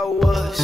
I was.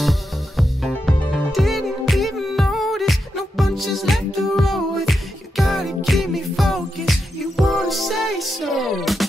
Didn't even notice, no bunches left to roll with. You gotta keep me focused, you wanna say so.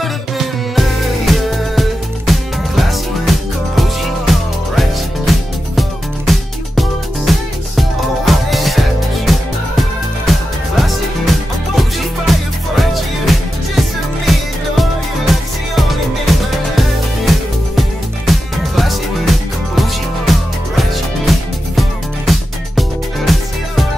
could have